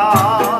મારા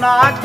not